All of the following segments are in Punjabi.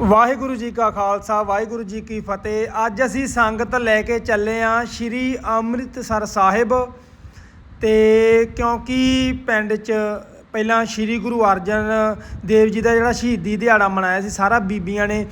ਵਾਹਿਗੁਰੂ ਜੀ ਕਾ ਖਾਲਸਾ, ਵਾਹਿਗੁਰੂ ਜੀ ਕੀ ਫਤਿਹ। ਅੱਜ ਅਸੀਂ ਸੰਗਤ ਲੈ ਕੇ ਚੱਲੇ ਆ ਸ਼੍ਰੀ ਅੰਮ੍ਰਿਤਸਰ ਸਾਹਿਬ ਤੇ ਕਿਉਂਕਿ ਪਿੰਡ 'ਚ ਪਹਿਲਾਂ ਸ਼੍ਰੀ ਗੁਰੂ ਅਰਜਨ ਦੇਵ ਜੀ ਦਾ ਜਿਹੜਾ ਸ਼ਹੀਦੀ ਦਿਹਾੜਾ ਮਨਾਇਆ ਸੀ, ਸਾਰਾ ਬੀਬੀਆਂ ਨੇ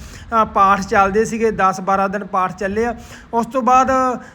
ਪਾਠ ਚੱਲਦੇ ਸੀਗੇ 10 12 ਦਿਨ ਪਾਠ ਚੱਲੇ ਆ। ਉਸ ਤੋਂ ਬਾਅਦ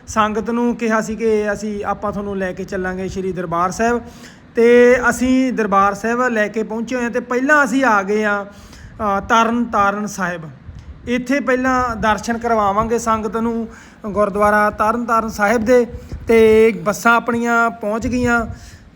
ਸੰਗਤ ਨੂੰ ਕਿਹਾ ਸੀ ਕਿ ਅਸੀਂ, ਆਪਾਂ ਤੁਹਾਨੂੰ ਲੈ ਕੇ ਚੱਲਾਂਗੇ ਸ਼੍ਰੀ ਦਰਬਾਰ ਸਾਹਿਬ। ਤੇ ਅਸੀਂ ਦਰਬਾਰ ਸਾਹਿਬ ਲੈ ਕੇ ਪਹੁੰਚੇ ਹੋਏ ਹਾਂ ਤੇ ਪਹਿਲਾਂ ਅਸੀਂ ਆ ਗਏ ਆ ਤਰਨ ਤਾਰਨ ਸਾਹਿਬ। ਇੱਥੇ ਪਹਿਲਾਂ ਦਰਸ਼ਨ ਕਰਵਾਵਾਂਗੇ ਸੰਗਤ ਨੂੰ ਗੁਰਦੁਆਰਾ ਤਰਨ ਤਾਰਨ ਸਾਹਿਬ ਦੇ। ਤੇ ਬੱਸਾਂ ਆਪਣੀਆਂ ਪਹੁੰਚ ਗਈਆਂ।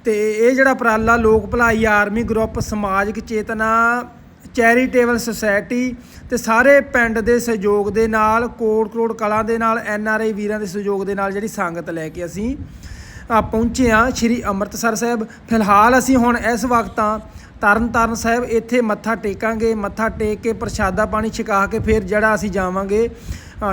ਤੇ ਇਹ ਜਿਹੜਾ ਉਪਰਾਲਾ ਲੋਕ ਭਲਾਈ ਆਰਮੀ ਗਰੁੱਪ ਸਮਾਜਿਕ ਚੇਤਨਾ ਚੈਰੀਟੇਬਲ ਸੁਸਾਇਟੀ ਤੇ ਸਾਰੇ ਪਿੰਡ ਦੇ ਸਹਿਯੋਗ ਦੇ ਨਾਲ, ਕੋਟ ਕਰੋੜ ਕਲਾਂ ਦੇ ਨਾਲ, ਐਨ ਆਰ ਆਈ ਵੀਰਾਂ ਦੇ ਸਹਿਯੋਗ ਦੇ ਨਾਲ ਜਿਹੜੀ ਸੰਗਤ ਲੈ ਕੇ ਅਸੀਂ ਪਹੁੰਚੇ ਆ ਸ਼੍ਰੀ ਅੰਮ੍ਰਿਤਸਰ ਸਾਹਿਬ। ਫਿਲਹਾਲ ਅਸੀਂ ਹੁਣ ਇਸ ਵਕਤ ਆ ਤਰਨ ਤਾਰਨ ਸਾਹਿਬ, ਇੱਥੇ ਮੱਥਾ ਟੇਕਾਂਗੇ, ਮੱਥਾ ਟੇਕ ਕੇ ਪ੍ਰਸ਼ਾਦਾ ਪਾਣੀ ਛਕਾ ਕੇ ਫਿਰ ਜਿਹੜਾ ਅਸੀਂ ਜਾਵਾਂਗੇ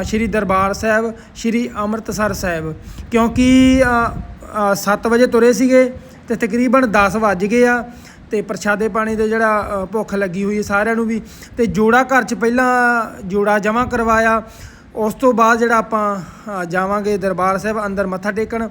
ਸ਼੍ਰੀ ਦਰਬਾਰ ਸਾਹਿਬ, ਸ਼੍ਰੀ ਅੰਮ੍ਰਿਤਸਰ ਸਾਹਿਬ। ਕਿਉਂਕਿ 7 ਵਜੇ ਤੁਰੇ ਸੀਗੇ ਤੇ ਤਕਰੀਬਨ 10 ਵੱਜ ਗਏ ਆ ਤੇ ਪ੍ਰਸ਼ਾਦੇ ਪਾਣੀ ਦੇ ਜਿਹੜਾ ਭੁੱਖ ਲੱਗੀ ਹੋਈ ਹੈ ਸਾਰਿਆਂ ਨੂੰ ਵੀ। ਤੇ ਜੋੜਾ ਘਰ 'ਚ ਪਹਿਲਾਂ ਜੋੜਾ ਜਮ੍ਹਾਂ ਕਰਵਾਇਆ। ਉਸ ਤੋਂ ਬਾਅਦ ਜਿਹੜਾ ਆਪਾਂ ਜਾਵਾਂਗੇ ਦਰਬਾਰ ਸਾਹਿਬ, ਅੰਦਰ ਮੱਥਾ ਟੇਕਣ।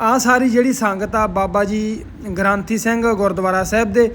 ਆ ਸਾਰੀ ਜਿਹੜੀ ਸੰਗਤ ਆ, ਬਾਬਾ ਜੀ ਗ੍ਰੰਥੀ ਸਿੰਘ ਗੁਰਦੁਆਰਾ ਸਾਹਿਬ ਦੇ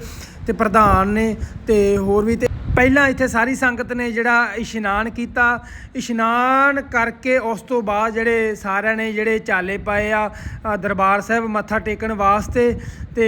ਤੇ ਪ੍ਰਧਾਨ ਨੇ ਤੇ ਹੋਰ ਵੀ ਤੇ ਪਹਿਲਾਂ ਇੱਥੇ ਸਾਰੀ ਸੰਗਤ ਨੇ ਜਿਹੜਾ ਇਸ਼ਨਾਨ ਕੀਤਾ। ਇਸ਼ਨਾਨ ਕਰਕੇ ਉਸ ਤੋਂ ਬਾਅਦ ਜਿਹੜੇ ਸਾਰਿਆਂ ਨੇ ਜਿਹੜੇ ਚਾਲੇ ਪਾਏ ਆ ਦਰਬਾਰ ਸਾਹਿਬ ਮੱਥਾ ਟੇਕਣ ਵਾਸਤੇ ਤੇ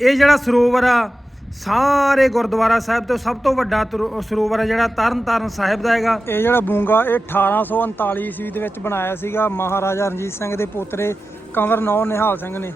ਇਹ ਜਿਹੜਾ ਸਰੋਵਰ ਆ, ਸਾਰੇ ਗੁਰਦੁਆਰਾ ਸਾਹਿਬ ਤੋਂ ਸਭ ਤੋਂ ਵੱਡਾ ਤਰੋ- ਸਰੋਵਰ ਹੈ ਜਿਹੜਾ ਤਰਨ ਤਾਰਨ ਸਾਹਿਬ ਦਾ ਹੈਗਾ। ਇਹ ਜਿਹੜਾ ਬੂੰਗਾ ਇਹ 1839 ਈਸਵੀ ਦੇ ਵਿੱਚ ਬਣਾਇਆ ਸੀਗਾ। ਮਹਾਰਾਜਾ ਰਣਜੀਤ ਸਿੰਘ ਦੇ ਪੋਤਰੇ ਕੰਵਰ ਨੌ ਨਿਹਾਲ ਸਿੰਘ ਨੇ।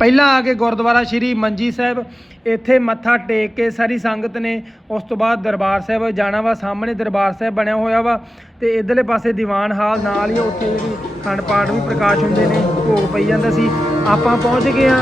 ਪਹਿਲਾਂ ਆ ਕੇ ਗੁਰਦੁਆਰਾ ਸ਼੍ਰੀ ਮੰਜੀ ਸਾਹਿਬ, ਇੱਥੇ ਮੱਥਾ ਟੇਕ ਕੇ ਸਾਰੀ ਸੰਗਤ ਨੇ, ਉਸ ਤੋਂ ਬਾਅਦ ਦਰਬਾਰ ਸਾਹਿਬ ਜਾਣਾ ਵਾ, ਸਾਹਮਣੇ ਦਰਬਾਰ ਸਾਹਿਬ ਬਣਿਆ ਹੋਇਆ ਵਾ, ਤੇ ਇਧਰਲੇ ਪਾਸੇ ਦੀਵਾਨ ਹਾਲ ਨਾਲ ਹੀ ਉੱਥੇ ਜਿਹੜੀ ਖੰਡ ਪਾਠ ਵੀ ਪ੍ਰਕਾਸ਼ ਹੁੰਦੇ ਨੇ, ਭੋਗ ਪਈ ਜਾਂਦਾ ਸੀ। ਆਪਾਂ ਪਹੁੰਚ ਗਏ ਆ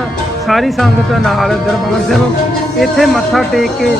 ਸਾਰੀ ਸੰਗਤ ਨਾਲ ਦਰਬਾਰ ਸਾਹਿਬ, ਇੱਥੇ ਮੱਥਾ ਟੇਕ ਕੇ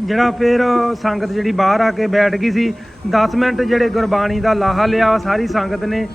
ਜਿਹੜਾ ਫਿਰ ਸੰਗਤ ਜਿਹੜੀ ਬਾਹਰ ਆ ਕੇ ਬੈਠ ਗਈ ਸੀ 10 ਮਿੰਟ ਜਿਹੜੇ ਗੁਰਬਾਣੀ ਦਾ ਲਾਹਾ ਲਿਆ ਸਾਰੀ ਸੰਗਤ ਨੇ,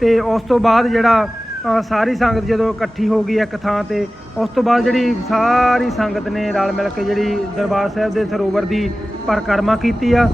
ਤੇ ਉਸ ਤੋਂ ਬਾਅਦ ਜਿਹੜਾ ਸਾਰੀ ਸੰਗਤ ਜਦੋਂ ਇਕੱਠੀ ਹੋ ਗਈ ਇੱਕ ਥਾਂ ਤੇ, ਉਸ ਤੋਂ ਬਾਅਦ ਜਿਹੜੀ ਸਾਰੀ ਸੰਗਤ ਨੇ ਰਲ ਮਿਲ ਕੇ ਜਿਹੜੀ ਦਰਬਾਰ ਸਾਹਿਬ ਦੇ ਸਰੋਵਰ ਦੀ ਪਰਿਕਰਮਾ ਕੀਤੀ ਆ।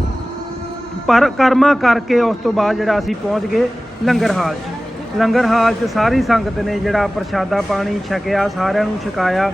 ਪਰਿਕਰਮਾ ਕਰਕੇ ਉਸ ਤੋਂ ਬਾਅਦ ਜਿਹੜਾ ਅਸੀਂ ਪਹੁੰਚ ਗਏ ਲੰਗਰ ਹਾਲ 'ਚ। ਲੰਗਰ ਹਾਲ 'ਚ ਸਾਰੀ ਸੰਗਤ ਨੇ ਜਿਹੜਾ ਪ੍ਰਸ਼ਾਦਾ ਪਾਣੀ ਛਕਿਆ, ਸਾਰਿਆਂ ਨੂੰ ਛਕਾਇਆ।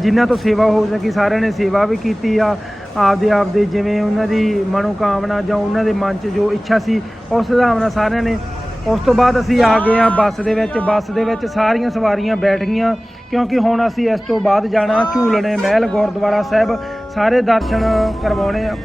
ਜਿਨ੍ਹਾਂ ਤੋਂ ਸੇਵਾ ਹੋ ਸਕੀ ਸਾਰਿਆਂ ਨੇ ਸੇਵਾ ਵੀ ਕੀਤੀ ਆ। ਆਪਦੇ ਆਪਦੇ ਜਿਵੇਂ ਉਹਨਾਂ ਦੀ ਮਨੋਕਾਮਨਾ ਜਾਂ ਉਹਨਾਂ ਦੇ ਮਨ 'ਚ ਜੋ ਇੱਛਾ ਸੀ, ਉਸ ਹਿਸਾਬ ਨਾਲ ਸਾਰਿਆਂ ਨੇ ਉਸ ਤੋਂ ਬਾਅਦ ਅਸੀਂ ਆ ਗਏ ਆ ਬੱਸ ਦੇ ਵਿੱਚ। ਬੱਸ ਦੇ ਵਿੱਚ ਸਾਰੀਆਂ ਸਵਾਰੀਆਂ ਬੈਠ ਗਈਆਂ, ਕਿਉਂਕਿ ਹੁਣ ਅਸੀਂ ਇਸ ਤੋਂ ਬਾਅਦ ਜਾਣਾ ਝੂਲਣੇ ਮਹਿਲ ਗੁਰਦੁਆਰਾ ਸਾਹਿਬ। ਸਾਰੇ ਦਰਸ਼ਨ ਕਰਵਾਉਣੇ ਆ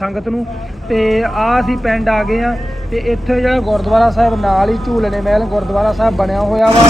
ਸੰਗਤ ਨੂੰ। ਤੇ ਆ ਅਸੀਂ ਪਿੰਡ ਆ ਗਏ ਆ ਤੇ ਇੱਥੇ ਜਿਹੜਾ ਗੁਰਦੁਆਰਾ ਸਾਹਿਬ, ਨਾਲ ਹੀ ਝੂਲਣੇ ਮਹਿਲ ਗੁਰਦੁਆਰਾ ਸਾਹਿਬ ਬਣਿਆ ਹੋਇਆ ਵਾ।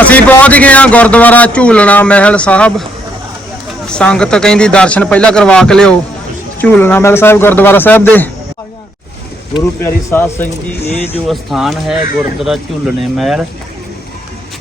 ਅਸੀਂ ਪਹੁੰਚ ਗਏ ਆ ਗੁਰਦੁਆਰਾ ਝੂਲਣਾ ਮਹਿਲ ਸਾਹਿਬ। ਸੰਗਤ ਕਹਿੰਦੀ ਦਰਸ਼ਨ ਪਹਿਲਾਂ ਕਰਵਾ ਕੇ ਲਿਓ ਝੂਲਣਾ ਮਹਿਲ ਸਾਹਿਬ ਗੁਰਦੁਆਰਾ ਸਾਹਿਬ ਦੇ। ਗੁਰੂ ਪਿਆਰੀ ਸਾਧ ਸਿੰਘ ਜੀ, ਇਹ ਜੋ ਸਥਾਨ ਹੈ ਗੁਰਦੁਆਰਾ ਝੂਲਣੇ ਮਹਿਲ,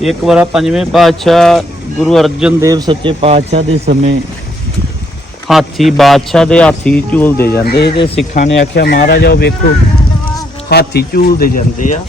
ਇੱਕ ਵਾਰ ਪੰਜਵੇਂ ਪਾਤਸ਼ਾਹ ਗੁਰੂ ਅਰਜਨ ਦੇਵ ਸੱਚੇ ਪਾਤਸ਼ਾਹ ਦੇ ਸਮੇਂ ਹਾਥੀ, ਬਾਦਸ਼ਾਹ ਦੇ ਹਾਥੀ ਝੂਲਦੇ ਜਾਂਦੇ ਤੇ ਸਿੱਖਾਂ ਨੇ ਆਖਿਆ, ਮਹਾਰਾਜਾ ਉਹ ਵੇਖੋ, ਹਾਥੀ ਝੂਲਦੇ ਜਾਂਦੇ ਆ।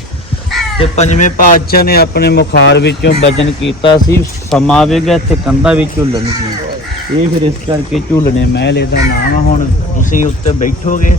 ਤੇ ਪੰਜਵੇਂ ਪਾਤਸ਼ਾਹ ਨੇ ਆਪਣੇ ਮੁਖਾਰ ਵਿੱਚੋਂ ਬਚਨ ਕੀਤਾ ਸੀ, ਸਮਾਂ ਆਵੇਗਾ ਇੱਥੇ ਕੰਧਾਂ ਵੀ ਝੂਲਣਗੀਆਂ ਇਹ ਫਿਰ ਇਸ ਕਰਕੇ ਝੂਲਣੇ ਮਹਿਲ ਇਹਦਾ ਨਾਮ ਹੁਣ ਤੁਸੀਂ ਉੱਤੇ ਬੈਠੋਗੇ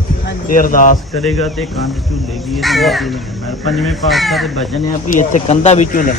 ਤੇ ਅਰਦਾਸ ਕਰੇਗਾ ਤੇ ਕੰਧ ਝੂਲੇਗੀ ਇਹਦਾ ਝੂਲਣੇ ਮਹਿਲ ਪੰਜਵੇਂ ਪਾਤਸ਼ਾਹ ਦੇ ਬਚਨ ਆ ਵੀ ਇੱਥੇ ਕੰਧਾਂ ਵੀ ਝੂਲਣ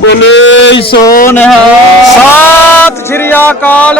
ਬੋਲੇ ਸੋ ਨਿਹਾਲ ਸਤਿ ਸ਼੍ਰੀ ਅਕਾਲ।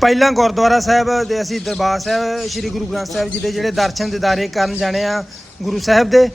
ਪਹਿਲਾਂ ਗੁਰਦੁਆਰਾ ਸਾਹਿਬ ਦੇ ਅਸੀਂ ਦਰਬਾਰ ਸਾਹਿਬ ਸ੍ਰੀ ਗੁਰੂ ਗ੍ਰੰਥ ਸਾਹਿਬ ਜੀ ਦੇ ਜਿਹੜੇ ਦਰਸ਼ਨ ਦਿਦਾਰੇ ਕਰਨ ਜਾਣੇ ਆ ਗੁਰੂ ਸਾਹਿਬ ਦੇ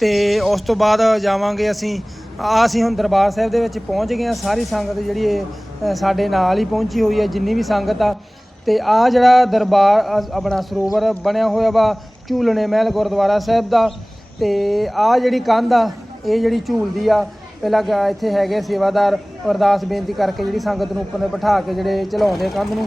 ਤੇ ਉਸ ਤੋਂ ਬਾਅਦ ਜਾਵਾਂਗੇ ਅਸੀਂ। ਆ ਅਸੀਂ ਹੁਣ ਦਰਬਾਰ ਸਾਹਿਬ ਦੇ ਵਿੱਚ ਪਹੁੰਚ ਗਏ ਆ। ਸਾਰੀ ਸੰਗਤ ਜਿਹੜੀ ਸਾਡੇ ਨਾਲ ਹੀ ਪਹੁੰਚੀ ਹੋਈ ਹੈ ਜਿੰਨੀ ਵੀ ਸੰਗਤ ਆ। ਤੇ ਆ ਜਿਹੜਾ ਦਰਬਾਰ ਅ, ਆਪਣਾ ਸਰੋਵਰ ਬਣਿਆ ਹੋਇਆ ਵਾ ਝੂਲਣੇ ਮਹਿਲ ਗੁਰਦੁਆਰਾ ਸਾਹਿਬ ਦਾ ਤੇ ਆ ਜਿਹੜੀ ਕੰਧ ਆ ਇਹ ਜਿਹੜੀ ਝੂਲਦੀ ਆ ਪਹਿਲਾਂ ਗ- ਇੱਥੇ ਹੈਗੇ ਸੇਵਾਦਾਰ ਅਰਦਾਸ ਬੇਨਤੀ ਕਰਕੇ ਜਿਹੜੀ ਸੰਗਤ ਨੂੰ ਉੱਪਰ ਬਿਠਾ ਕੇ ਜਿਹੜੇ ਚਲਾਉਂਦੇ ਆ ਕੰਧ ਨੂੰ।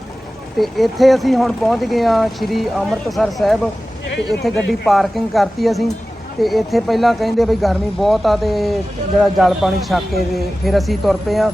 ਤੇ ਇੱਥੇ ਅਸੀਂ ਹੁਣ ਪਹੁੰਚ ਗਏ ਆ ਸ਼੍ਰੀ ਅੰਮ੍ਰਿਤਸਰ ਸਾਹਿਬ ਤੇ ਇੱਥੇ ਗੱਡੀ ਪਾਰਕਿੰਗ ਕਰਤੀ ਅਸੀਂ ਤੇ ਇੱਥੇ ਪਹਿਲਾਂ ਕਹਿੰਦੇ ਬਈ ਗਰਮੀ ਬਹੁਤ ਆ ਤੇ ਜਿਹੜਾ ਜਲ ਪਾਣੀ ਛੱਕ ਕੇ ਤੇ ਫਿਰ ਅਸੀਂ ਤੁਰ ਪਏ ਆ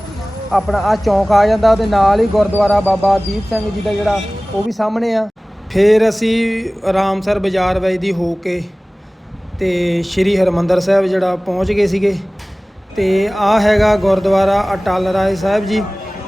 ਆਪਣਾ ਆ ਚੌਂਕ ਆ ਜਾਂਦਾ, ਉਹਦੇ ਨਾਲ ਹੀ ਗੁਰਦੁਆਰਾ ਬਾਬਾ ਦੀਪ ਸਿੰਘ ਜੀ ਦਾ ਜਿਹੜਾ ਉਹ ਵੀ ਸਾਹਮਣੇ ਆ। ਫਿਰ ਅਸੀਂ ਰਾਮਸਰ ਬਾਜ਼ਾਰ ਵਜਦੀ ਹੋ ਕੇ ਤੇ ਸ਼੍ਰੀ ਹਰਮੰਦਰ ਸਾਹਿਬ ਜਿਹੜਾ ਪਹੁੰਚ ਗਏ ਸੀਗੇ। ਤੇ ਆ ਹੈਗਾ ਗੁਰਦੁਆਰਾ ਅਟਲ ਰਾਏ ਸਾਹਿਬ ਜੀ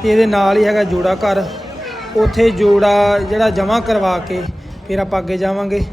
ਤੇ ਇਹਦੇ ਨਾਲ ਹੀ ਹੈਗਾ ਜੋੜਾ ਘਰ। ਉੱਥੇ ਜੋੜਾ ਜਿਹੜਾ ਜਮ੍ਹਾਂ ਕਰਵਾ ਕੇ ਫਿਰ ਆਪਾਂ ਅੱਗੇ ਜਾਵਾਂਗੇ।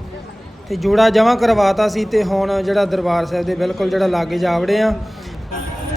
ਤੇ ਜੋੜਾ ਜਮ੍ਹਾਂ ਕਰਵਾਤਾ ਸੀ ਤੇ ਹੁਣ ਜਿਹੜਾ ਦਰਬਾਰ ਸਾਹਿਬ ਦੇ ਬਿਲਕੁਲ ਜਿਹੜਾ ਲਾਗੇ ਜਾ ਵੜੇ ਆ।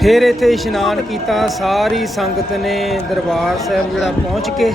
ਫਿਰ ਇੱਥੇ ਇਸ਼ਨਾਨ ਕੀਤਾ। ਸਾਰੀ ਸੰਗਤ ਨੇ ਦਰਬਾਰ ਸਾਹਿਬ ਜਿਹੜਾ ਪਹੁੰਚ ਕੇ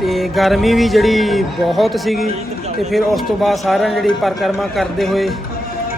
ਤੇ ਗਰਮੀ ਵੀ ਜਿਹੜੀ ਬਹੁਤ ਸੀਗੀ ਤੇ ਫਿਰ ਉਸ ਤੋਂ ਬਾਅਦ ਸਾਰਿਆਂ ਨੇ ਜਿਹੜੀ ਪਰਿਕਰਮਾ ਕਰਦੇ ਹੋਏ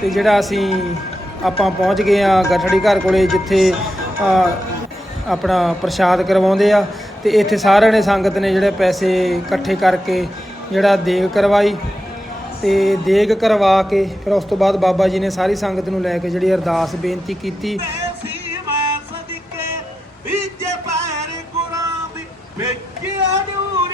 ਤੇ ਜਿਹੜਾ ਅਸੀਂ ਆਪਾਂ ਪਹੁੰਚ ਗਏ ਆ ਗਠੜੀ ਘਰ ਕੋਲੇ ਜਿੱਥੇ ਆਪਣਾ ਪ੍ਰਸ਼ਾਦ ਕਰਵਾਉਂਦੇ ਆ ਤੇ ਇੱਥੇ ਸਾਰਿਆਂ ਨੇ ਸੰਗਤ ਨੇ ਜਿਹੜੇ ਪੈਸੇ ਇਕੱਠੇ ਕਰਕੇ ਜਿਹੜਾ ਦੇਗ ਕਰਵਾਈ ਤੇ ਦੇਗ ਕਰਵਾ ਕੇ ਫਿਰ ਉਸ ਤੋਂ ਬਾਅਦ ਬਾਬਾ ਜੀ ਨੇ ਸਾਰੀ ਸੰਗਤ ਨੂੰ ਲੈ ਕੇ ਜਿਹੜੀ ਅਰਦਾਸ ਬੇਨਤੀ ਕੀਤੀ।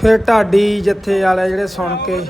ਫਿਰ ਢਾਡੀ ਜੱਥੇ ਵਾਲੇ ਜਿਹੜੇ ਸੁਣ ਕੇ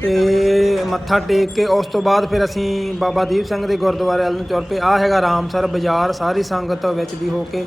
ਤੇ ਮੱਥਾ ਟੇਕ ਕੇ ਉਸ ਤੋਂ ਬਾਅਦ ਫਿਰ ਅਸੀਂ ਬਾਬਾ ਦੀਪ ਸਿੰਘ ਦੇ ਗੁਰਦੁਆਰੇ ਵੱਲ ਨੂੰ ਤੁਰ ਪਏ। ਆ ਹੈਗਾ ਰਾਮਸਰ ਬਾਜ਼ਾਰ, ਸਾਰੀ ਸੰਗਤ ਵਿੱਚ ਦੀ ਹੋ ਕੇ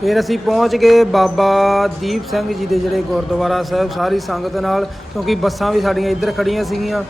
ਫਿਰ ਅਸੀਂ ਪਹੁੰਚ ਗਏ ਬਾਬਾ ਦੀਪ ਸਿੰਘ ਜੀ ਦੇ ਜਿਹੜੇ ਗੁਰਦੁਆਰਾ ਸਾਹਿਬ, ਸਾਰੀ ਸੰਗਤ ਨਾਲ, ਕਿਉਂਕਿ ਬੱਸਾਂ ਵੀ ਸਾਡੀਆਂ ਇੱਧਰ ਖੜੀਆਂ ਸੀਗੀਆਂ।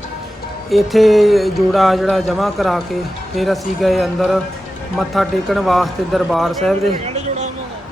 ਇੱਥੇ ਜੋੜਾ ਜਿਹੜਾ ਜਮ੍ਹਾਂ ਕਰਾ ਕੇ ਫਿਰ ਅਸੀਂ ਗਏ ਅੰਦਰ ਮੱਥਾ ਟੇਕਣ ਵਾਸਤੇ ਦਰਬਾਰ ਸਾਹਿਬ ਦੇ।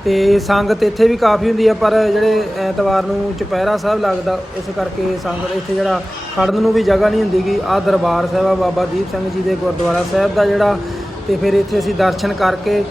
ਤੇ ਸੰਗਤ ਇੱਥੇ ਵੀ ਕਾਫੀ ਹੁੰਦੀ ਆ, ਪਰ ਜਿਹੜੇ ਐਤਵਾਰ ਨੂੰ ਚੁਪਹਿਰਾ ਸਾਹਿਬ ਲੱਗਦਾ, ਇਸ ਕਰਕੇ ਸੰਗਤ ਇੱਥੇ ਜਿਹੜਾ ਖੜਨ ਨੂੰ ਵੀ ਜਗ੍ਹਾ ਨਹੀਂ ਹੁੰਦੀ ਹੁੰਦੀਗੀ ਆ ਦਰਬਾਰ ਸਾਹਿਬ ਆ ਬਾਬਾ ਦੀਪ ਸਿੰਘ ਜੀ ਦੇ ਗੁਰਦੁਆਰਾ ਸਾਹਿਬ ਦਾ ਜਿਹੜਾ, ਤੇ ਫਿਰ ਇੱਥੇ ਅਸੀਂ ਦਰਸ਼ਨ ਕਰਕੇ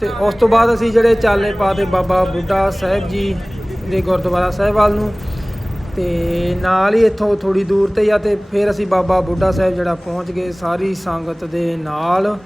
ਤੇ ਉਸ ਤੋਂ ਬਾਅਦ ਅਸੀਂ ਜਿਹੜੇ ਚਾਲੇ ਪਾਤੇ ਬਾਬਾ ਬੁੱਢਾ ਸਾਹਿਬ ਜੀ ਦੇ ਗੁਰਦੁਆਰਾ ਸਾਹਿਬ ਵੱਲ ਨੂੰ ਤੇ ਨਾਲ ਹੀ ਇੱਥੋਂ ਥੋੜੀ ਦੂਰ ਤੇ ਹੀ ਆ ਤੇ ਫਿਰ ਅਸੀਂ ਬਾਬਾ ਬੁੱਢਾ ਸਾਹਿਬ ਜਿਹੜਾ ਪਹੁੰਚ ਗਏ ਸਾਰੀ ਸੰਗਤ ਦੇ ਨਾਲ।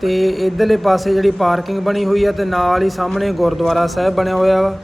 ਤੇ ਇਧਰਲੇ ਪਾਸੇ ਜਿਹੜੀ ਪਾਰਕਿੰਗ ਬਣੀ ਹੋਈ ਆ ਤੇ ਨਾਲ ਹੀ ਸਾਹਮਣੇ ਗੁਰਦੁਆਰਾ ਸਾਹਿਬ ਬਣਿਆ ਹੋਇਆ ਵਾ।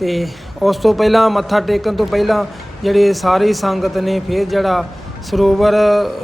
ਤੇ ਉਸ ਤੋਂ ਪਹਿਲਾਂ, ਮੱਥਾ ਟੇਕਣ ਤੋਂ ਪਹਿਲਾਂ ਜਿਹੜੇ ਸਾਰੀ ਸੰਗਤ ਨੇ ਫਿਰ ਜਿਹੜਾ ਸਰੋਵਰ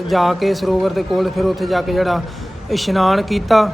ਜਾ ਕੇ ਸਰੋਵਰ ਦੇ ਕੋਲ ਫਿਰ ਉੱਥੇ ਜਾ ਕੇ ਜਿਹੜਾ ਇਸ਼ਨਾਨ ਕੀਤਾ।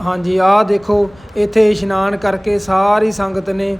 ਹਾਂਜੀ, ਆਹ ਦੇਖੋ, ਇੱਥੇ ਇਸ਼ਨਾਨ ਕਰਕੇ ਸਾਰੀ ਸੰਗਤ ਨੇ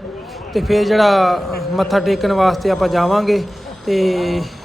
ਤੇ ਫਿਰ ਜਿਹੜਾ ਮੱਥਾ ਟੇਕਣ ਵਾਸਤੇ ਆਪਾਂ ਜਾਵਾਂਗੇ ਤੇ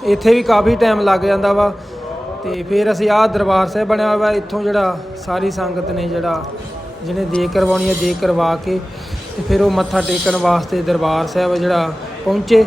ਇੱਥੇ ਵੀ ਕਾਫੀ ਟਾਈਮ ਲੱਗ ਜਾਂਦਾ ਵਾ ਤੇ ਫਿਰ ਅਸੀਂ ਆਹ ਦਰਬਾਰ ਸਾਹਿਬ ਬਣਿਆ ਹੋਇਆ ਵਾ ਇੱਥੋਂ ਜਿਹੜਾ ਸਾਰੀ ਸੰਗਤ ਨੇ ਜਿਹੜਾ ਜਿਹਨੇ ਦੇ ਕਰਵਾਉਣੀ ਹੈ ਦੇ ਕਰਵਾ ਕੇ ਤੇ ਫਿਰ ਉਹ ਮੱਥਾ ਟੇਕਣ ਵਾਸਤੇ ਦਰਬਾਰ ਸਾਹਿਬ ਜਿਹੜਾ ਪਹੁੰਚੇ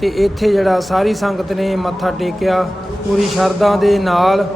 ਤੇ ਇੱਥੇ ਜਿਹੜਾ ਸਾਰੀ ਸੰਗਤ ਨੇ ਮੱਥਾ ਟੇਕਿਆ, ਪੂਰੀ ਸ਼ਰਧਾ ਦੇ ਨਾਲ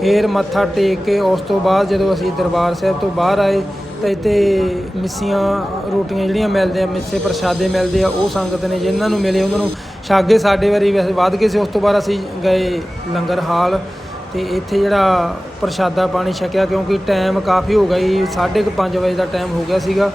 ਫਿਰ ਮੱਥਾ ਟੇਕ ਕੇ ਉਸ ਤੋਂ ਬਾਅਦ ਜਦੋਂ ਅਸੀਂ ਦਰਬਾਰ ਸਾਹਿਬ ਤੋਂ ਬਾਹਰ ਆਏ ਤਾਂ ਇੱਥੇ ਮਿੱਸੀਆਂ, ਰੋਟੀਆਂ ਜਿਹੜੀਆਂ ਮਿਲਦੇ ਆ ਮਿੱਸੇ ਪ੍ਰਸ਼ਾਦੇ ਮਿਲਦੇ ਆ, ਉਹ ਸੰਗਤ ਨੇ ਜਿਨ੍ਹਾਂ ਨੂੰ ਮਿਲੇ, ਉਹਨਾਂ ਨੂੰ ਛਾਗੇ ਸਾਡੇ ਵਾਰੀ ਵੈਸੇ ਵੱਧ ਗਏ ਸੀ, ਉਸ ਤੋਂ ਬਾਅਦ ਅਸੀਂ ਗਏ ਲੰਗਰ ਹਾਲ ਤੇ ਇੱਥੇ ਜਿਹੜਾ ਪ੍ਰਸ਼ਾਦਾ ਪਾਣੀ ਛਕਿਆ ਕਿਉਂਕਿ ਟਾਈਮ ਕਾਫੀ ਹੋ ਗਈ 5:30 ਵਜੇ ਦਾ ਟਾਈਮ ਹੋ ਗਿਆ ਸੀਗਾ,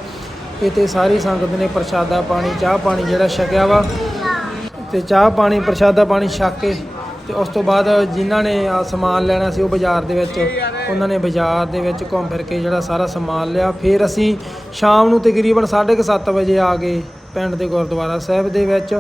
ਇੱਥੇ ਸਾਰੀ ਸੰਗਤ ਨੇ ਪ੍ਰਸ਼ਾਦਾ ਪਾਣੀ, ਚਾਹ ਪਾਣੀ ਜਿਹੜਾ ਛਕਿਆ ਵਾ ਤੇ ਚਾਹ ਪਾਣੀ, ਪ੍ਰਸ਼ਾਦਾ ਪਾਣੀ ਛਕ ਕੇ ਤੇ ਉਸ ਤੋਂ ਬਾਅਦ ਜਿਨ੍ਹਾਂ ਨੇ ਆ ਸਮਾਨ ਲੈਣਾ ਸੀ ਉਹ ਬਾਜ਼ਾਰ ਦੇ ਵਿੱਚ, ਉਹਨਾਂ ਨੇ ਬਾਜ਼ਾਰ ਦੇ ਵਿੱਚ ਘੁੰਮ ਫਿਰ ਕੇ ਜਿਹੜਾ ਸਾਰਾ ਸਮਾਨ ਲਿਆ। ਫਿਰ ਅਸੀਂ ਸ਼ਾਮ ਨੂੰ ਤਕਰੀਬਨ 7:30 ਵਜੇ ਆ ਗਏ ਪਿੰਡ ਦੇ ਗੁਰਦੁਆਰਾ ਸਾਹਿਬ ਦੇ ਵਿੱਚ।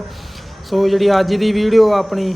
ਸੋ ਜਿਹੜੀ ਅੱਜ ਦੀ ਵੀਡੀਓ ਆਪਣੀ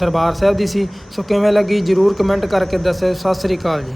ਦਰਬਾਰ ਸਾਹਿਬ ਦੀ ਸੀ, ਸੋ ਕਿਵੇਂ ਲੱਗੀ ਜਰੂਰ ਕਮੈਂਟ ਕਰਕੇ ਦੱਸਿਓ। ਸਤਿ ਸ੍ਰੀ ਅਕਾਲ ਜੀ।